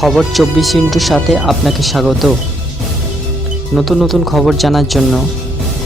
খবর চব্বিশ ইন্টুর সাথে আপনাকে স্বাগত। নতুন নতুন খবর জানার জন্য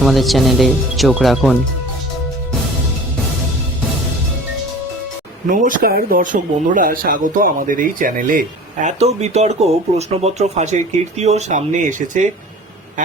আমাদের চ্যানেলে চোখ রাখুন। নমস্কার দর্শক বন্ধুরা, স্বাগত আমাদের এই চ্যানেলে। এত বিতর্ক, প্রশ্নপত্র ফাঁসের কীর্তিও সামনে এসেছে।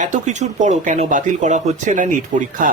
এত কিছুর পরও কেন বাতিল করা হচ্ছে না নিট পরীক্ষা?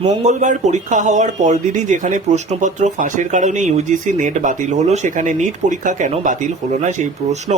মঙ্গলবার পরীক্ষা হওয়ার পরদিনই যেখানে প্রশ্নপত্র ফাঁসের কারণে ইউজিসি নেট বাতিল হলো, সেখানে নিট পরীক্ষা কেন বাতিল হলো না সেই প্রশ্ন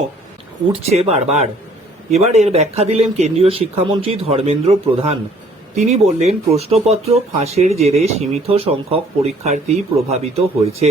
উঠছে বারবার। এবার এর ব্যাখ্যা দিলেন কেন্দ্রীয় শিক্ষামন্ত্রী ধর্মেন্দ্র প্রধান। তিনি বললেন, প্রশ্নপত্র ফাঁসের জেরে সীমিত সংখ্যক পরীক্ষার্থী প্রভাবিত হয়েছে।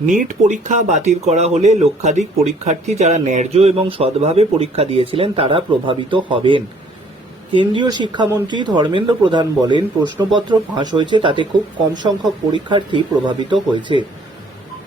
নিট পরীক্ষা বাতিল করা হলে লক্ষাধিক পরীক্ষার্থী যারা ন্যায্য এবং সৎভাবে পরীক্ষা দিয়েছিলেন, তারা প্রভাবিত হবেন। কেন্দ্রীয় শিক্ষামন্ত্রী ধর্মেন্দ্র প্রধান বলেন, প্রশ্নপত্র ফাঁস হয়েছে, তাতে খুব কম সংখ্যক পরীক্ষার্থী প্রভাবিত হয়েছে।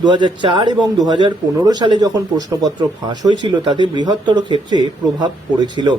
দু হাজার চার এবং দু হাজার পনেরো সালে যখন প্রশ্নপত্র ফাঁস হয়েছিল, তাতে বৃহত্তর ক্ষেত্রে প্রভাব পড়েছিল।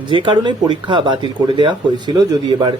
যে কারণে পরীক্ষা বাতিল করে দেওয়া হয়েছিল। যদি এবার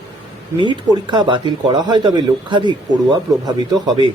নিট পরীক্ষা বাতিল করা হয়, তবে লক্ষাধিক পড়ুয়া প্রভাবিত হবে।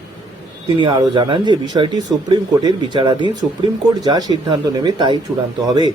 তিনি আরও জানান যে, বিষয়টি সুপ্রিম কোর্টের বিচারাধীন সুপ্রিম কোর্ট যা সিদ্ধান্ত নেবে তাই চূড়ান্ত হবে।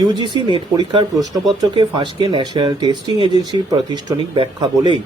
ইউজিসি নেট পরীক্ষার প্রশ্নপত্রকে ফাঁসকে ন্যাশনাল টেস্টিং এজেন্সির প্রাতিষ্ঠানিক ব্যাখ্যা বলেই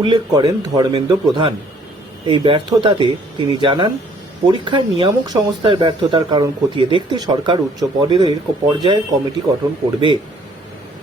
উল্লেখ করেন ধর্মেন্দ্র প্রধান। এই ব্যর্থতাতে তিনি জানান পরীক্ষার নিয়ামক সংস্থার ব্যর্থতার কারণ খতিয়ে দেখতে সরকার উচ্চ পদের পর্যায়ের কমিটি গঠন করবে।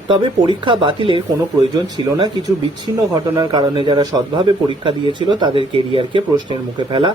তবে পরীক্ষা বাতিলের কোনো প্রয়োজন ছিল না। কিছু বিচ্ছিন্ন ঘটনার কারণে যারা সৎভাবে পরীক্ষা দিয়েছিল, তাদের কেরিয়ারকে প্রশ্নের মুখে ফেলা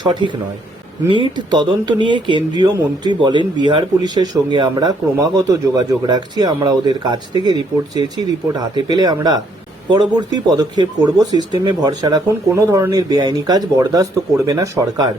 সঠিক নয়। নিট তদন্ত নিয়ে কেন্দ্রীয় মন্ত্রী বলেন, বিহার পুলিশের সঙ্গে আমরা ক্রমাগত যোগাযোগ রাখছি, আমরা ওদের কাছ থেকে রিপোর্ট চেয়েছি, রিপোর্ট হাতে পেলে আমরা পরবর্তী পদক্ষেপ করব, সিস্টেমে ভরসা রাখুন, কোনো ধরনের বেআইনি কাজ বরদাস্ত করবে না সরকার।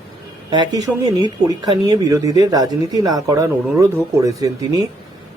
একই সঙ্গে নিট পরীক্ষা নিয়ে বিরোধীদের রাজনীতি না করার অনুরোধও করেছেন তিনি।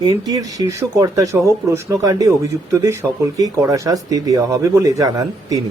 এনটির শীর্ষ কর্তা সহ প্রশ্নকাণ্ডে অভিযুক্তদের সকলকেই কড়া শাস্তি দেওয়া হবে বলে জানান তিনি।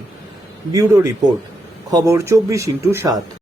ব্যুরো রিপোর্ট, খবর চব্বিশ ইন্টু সাত।